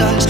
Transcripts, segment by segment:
us,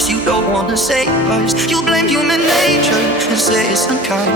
what is beyond us? The sea and say it's unkind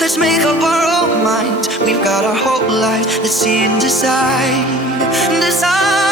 Let's make up our own minds We've got our whole life Let's see and decide. decide.